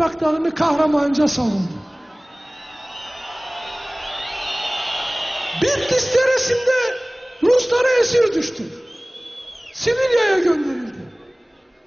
topraklarını kahramanca savundu. Bitlis deresinde Ruslara esir düştü. Sibirya'ya gönderildi.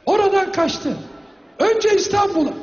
Oradan kaçtı. Önce İstanbul'a,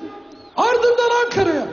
ardından Ankara'ya,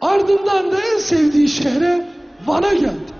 ardından da en sevdiği şehre Van'a geldi.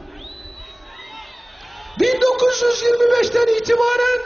1925'ten itibaren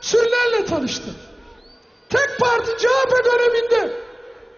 Sürlerle tanıştı. Tek parti CHP döneminde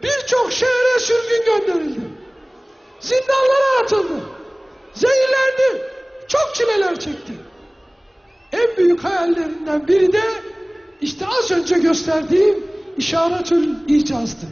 birçok şehre sürgün gönderildi. Zindanlara atıldı. Zehirlendi. Çok çileler çekti. En büyük hayallerinden biri de işte az önce gösterdiğim işaretül icazdı.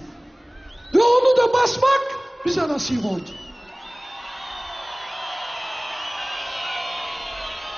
Ve onu da basmak bize nasip oldu.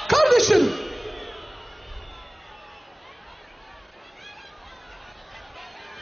Kardeşlerim,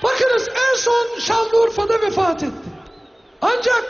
bakınız en son Şanlıurfa'da vefat etti. Ancak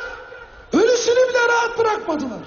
ölüsünü bile rahat bırakmadılar.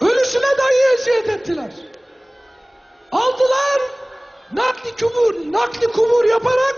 Ölüsüne dahi eziyet ettiler. Aldılar, nakli kubur, nakli kubur yaparak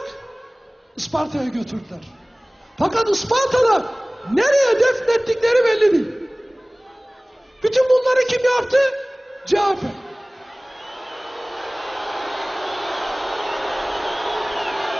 Isparta'ya götürdüler. Fakat Isparta'da nereye defnettikleri belli değil. Bütün bunları kim yaptı? CHP.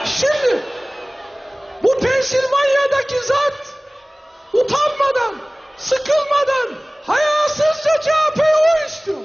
Şimdi Pensilvanya'daki zat utanmadan, sıkılmadan, hayasızca CHP'ye oy istiyor.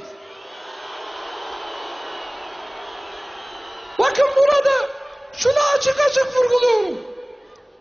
Bakın burada şunu açık açık vurguluyorum.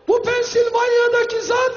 Bu Pensilvanya'daki zat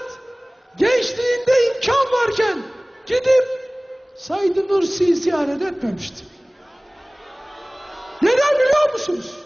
gençliğinde imkan varken gidip Said Nursi'yi ziyaret etmemişti. Neden biliyor musunuz?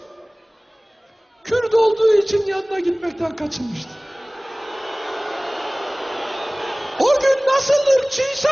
Kürt olduğu için yanına gitmekten kaçınmıştı. O gün nasıl ırkçıysa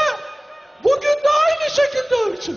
bugün de aynı şekilde ırkçı.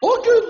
O gün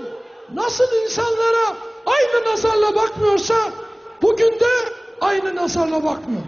nasıl insanlara aynı nazarla bakmıyorsa bugün de aynı nazarla bakmıyor.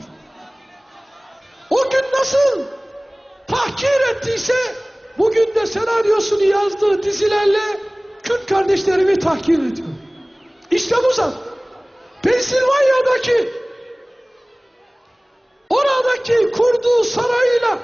O gün nasıl tahkir ettiyse bugün de senaryosunu yazdığı dizilerle Kürt kardeşlerimi tahkir ediyor. İşte bu zat. Pensilvanya'daki oradaki kurduğu sarayıyla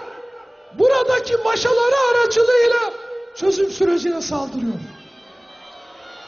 buradaki maşaları aracılığıyla çözüm sürecine saldırıyor.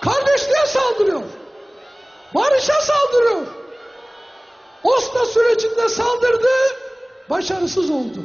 Kardeşliğe saldırıyor. Barışa saldırıyor. Oslo sürecinde saldırdı, başarısız oldu.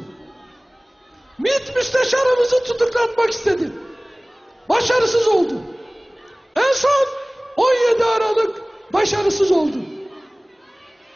MİT müsteşarımızı tutuklatmak istedi. Başarısız oldu. En son 17 Aralık başarısız oldu.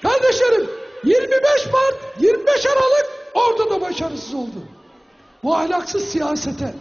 Kardeşlerim 25 Mart 25 Aralık orada da başarısız oldu. Bu ahlaksız siyasete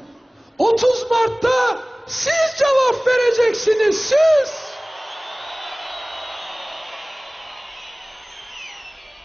30 Mart'ta siz cevap vereceksiniz siz.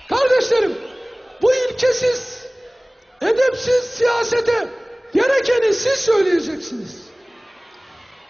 Kardeşlerim bu ilkesiz edepsiz siyasete gerekeni siz söyleyeceksiniz.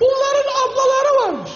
Bunların ablaları varmış.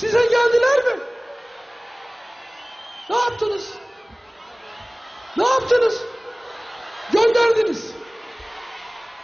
Size geldiler mi? Ne yaptınız? Ne yaptınız? Gönderdiniz.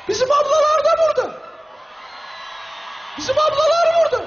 Bizim ablalar da burada. Bizim ablalar burada.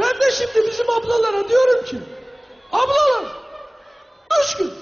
Ben de şimdi bizim ablalara diyorum ki, ablalar, üç gün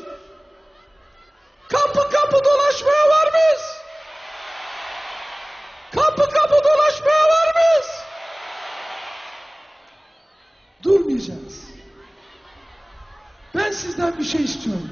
kapı kapı dolaşmaya var mıyız? Kapı kapı dolaşmaya var mıyız? Durmayacağız. Ben sizden bir şey istiyorum.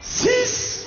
Siz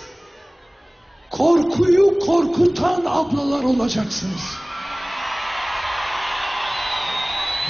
korkuyu korkutan ablalar olacaksınız.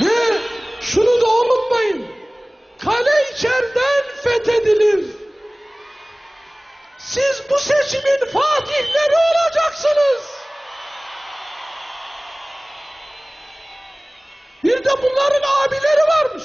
Ve şunu da unutmayın. Kale içeriden fethedilir. Siz bu seçimin fatihleri olacaksınız. Bir de bunların abileri varmış.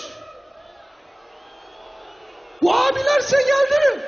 Bu size geldi mi?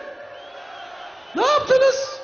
Ne yaptınız?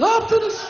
Ne yaptınız?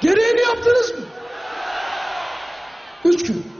Gereğini yaptınız mı? Üç gün.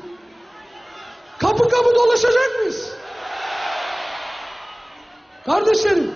Kapı kapı dolaşacak mıyız? Kardeşlerim,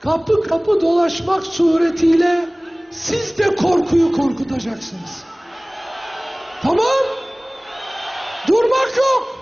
kapı kapı dolaşmak suretiyle siz de korkuyu korkutacaksınız. Tamam? Durmak yok.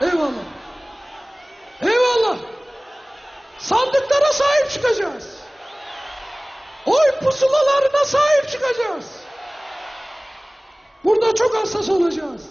Eyvallah. Eyvallah. Sandıklara sahip çıkacağız. Oy pusulalarına sahip çıkacağız. Burada çok hassas olacağız.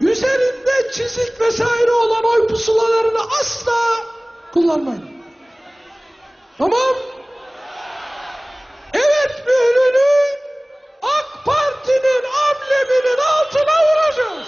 Üzerinde çizik vesaire olan oy pusulalarını asla kullanmayın. Tamam? Evet mührünü AK Parti'nin ambleminin altına vuracağız.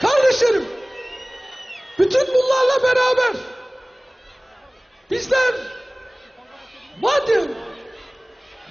Kardeşlerim, bütün bunlarla beraber bizler Mardin,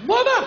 Mana,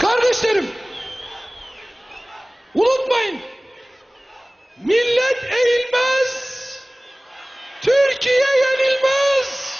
Kardeşlerim, unutmayın, millet eğilmez, Türkiye yenilmez.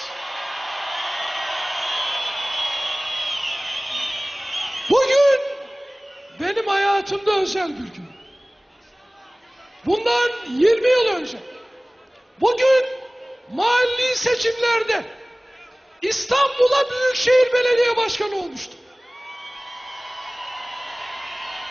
Bugün benim hayatımda özel bir gün. Bundan 20 yıl önce, bugün mahalli seçimlerde İstanbul'a Büyükşehir Belediye Başkanı olmuştum.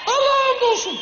Allah'a hamdolsun.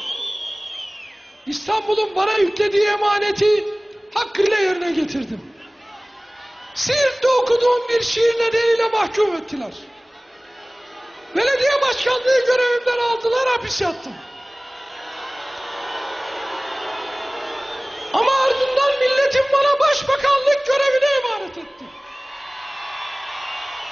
İstanbul'un bana yüklediği emaneti hakkıyla yerine getirdim. Siirt'te okuduğum bir şiir nedeniyle mahkum ettiler. Belediye başkanlığı görevimden aldılar, hapis yattım. Milletin bana başbakanlık görevine emanet etti.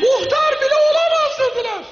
Muhtar bile olamaz dediler.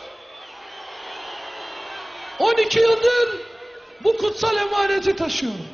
12 yıldır bu kutsal emaneti taşıyorum.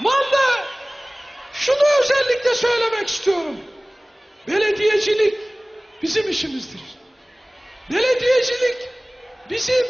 Manda şunu özellikle söylemek istiyorum. Belediyecilik bizim işimizdir. Belediyecilik bizim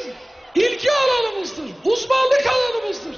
ilgi alanımızdır, uzmanlık alanımızdır.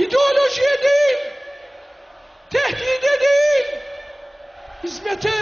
İdeolojiye değil, tehdide değil, hizmete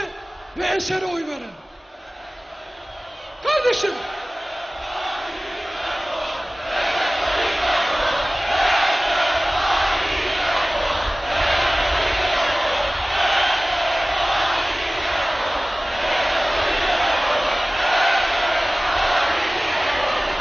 ve esere oy veren. Kardeşim,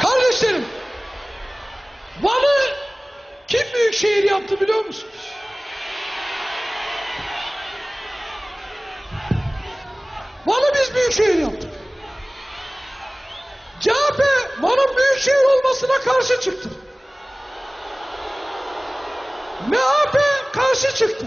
Kardeşlerim, Van'ı kim büyük şehir yaptı biliyor musunuz? Van'ı biz büyük şehir yaptık. CHP Van'ın büyük şehir olmasına karşı çıktı. MHP karşı çıktı.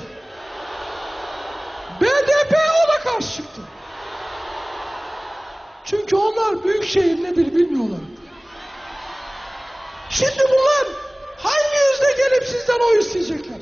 BDP ona karşı çıktı. Çünkü onlar büyük şehir nedir bilmiyorlar. Şimdi bunlar hangi yüzle gelip sizden oy isteyecekler?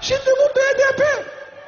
Şimdi bu BDP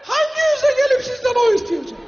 hangi yüzle gelip sizden oy isteyecek?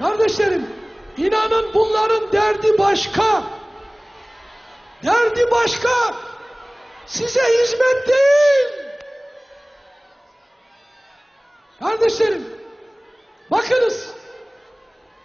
Kardeşlerim, inanın bunların derdi başka. Derdi başka. Size hizmet değil. Kardeşlerim, bakınız.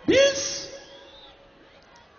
Biz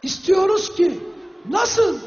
istiyoruz ki nasıl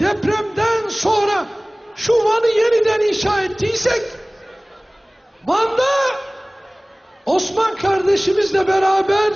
depremden sonra şu Van'ı yeniden inşa ettiysek Van'da Osman kardeşimizle beraber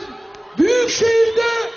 büyük şehirde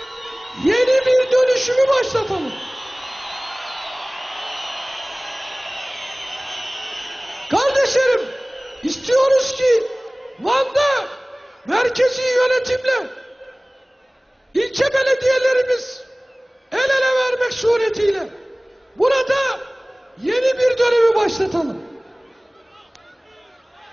yeni bir dönüşümü başlatalım.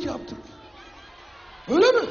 kölelik. Öyle mi?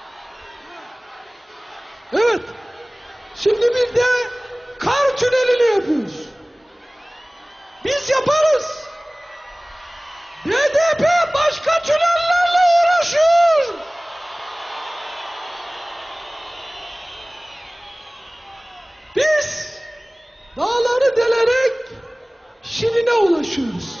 Şirin'e ulaşıyoruz.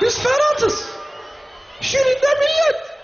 Biz Ferhat'ız. Şirin'de millet.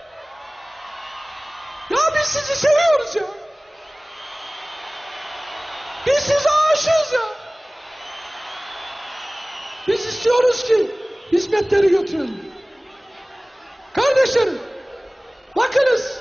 Ya biz sizi seviyoruz ya. Biz size aşığız ya. Biz istiyoruz ki hizmetleri götürelim. Kardeşlerim, bakınız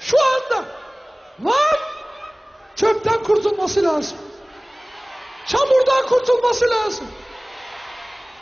şu anda Van çöpten kurtulması lazım. Çamurdan kurtulması lazım.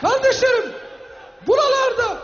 Kardeşlerim, buralarda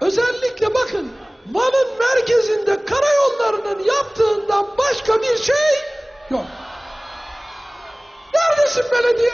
özellikle bakın Van'ın merkezinde karayollarının yaptığından başka bir şey yok. Neredesin belediye?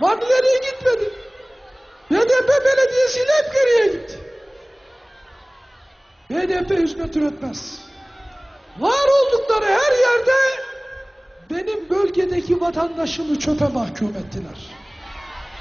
Van ileriye gitmedi. BDP belediyesiyle hep geriye gitti. BDP hizmet üretmez. Var oldukları her yerde benim bölgedeki vatandaşımı çöpe mahkum ettiler.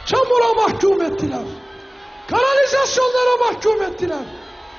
Çamura mahkum ettiler. Kanalizasyonlara mahkum ettiler.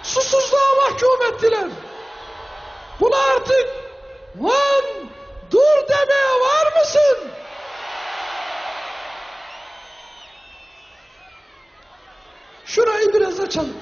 Susuzluğa mahkum ettiler. Buna artık Van dur demeye var mısın? Şurayı biraz açalım.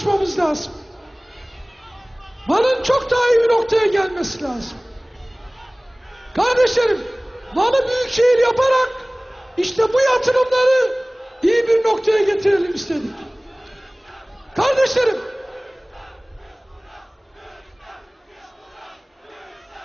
Aşmamız lazım. Van'ın çok daha iyi bir noktaya gelmesi lazım. Kardeşlerim, Van'ı büyükşehir yaparak işte bu yatırımları iyi bir noktaya getirelim istedik. Kardeşlerim,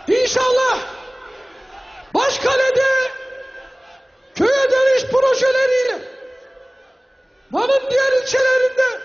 İnşallah Başkale'de köye dönüş projeleriyle Van'ın diğer ilçelerinde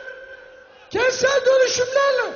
dönüşümlerle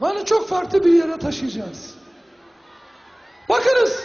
Van'ı çok farklı bir yere taşıyacağız. Bakınız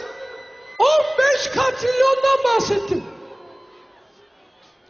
15 katrilyondan bahsettim.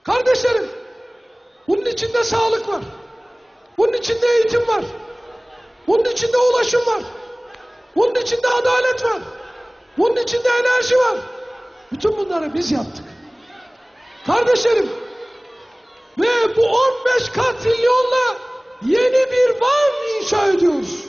Kardeşlerim bunun içinde sağlık var. Bunun içinde eğitim var. Bunun içinde ulaşım var. Bunun içinde adalet var. Bunun içinde enerji var. Bütün bunları biz yaptık. Kardeşlerim ve bu 15 katrilyonla yeni bir Van inşa ediyoruz.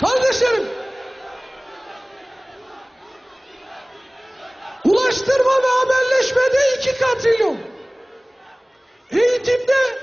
Kardeşlerim ulaştırma ve haberleşmede 2 katrilyon eğitimde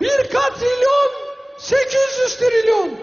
1 katrilyon 800 trilyon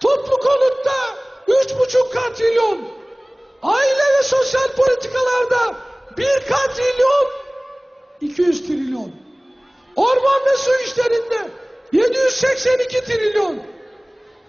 toplu konutta 3,5 katrilyon aile ve sosyal politikalarda 1 katrilyon 200 trilyon. Orman ve su işlerinde 782 trilyon.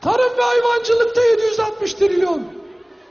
Tarım ve hayvancılıkta 760 trilyon.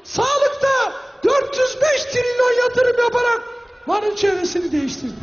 Sağlıkta 405 trilyon yatırım yaparak Van'ın çevresini değiştirdi.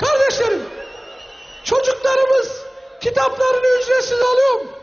Kardeşlerim, çocuklarımız kitaplarını ücretsiz alıyor mu?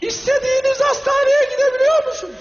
İstediğiniz hastaneye gidebiliyor musunuz?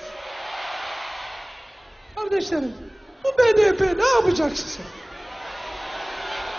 Kardeşlerim, bu BDP ne yapacak size?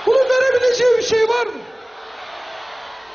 Bunun verebileceği bir şey var mı?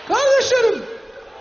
Kardeşlerim,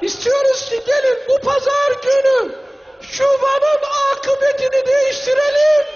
istiyoruz ki gelin bu pazar günü şu Van'ın akıbetini değiştirelim.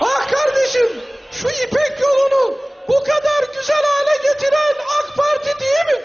Ah kardeşim, şu İpek yolunu bu kadar güzel hale getiren AK Parti değil mi?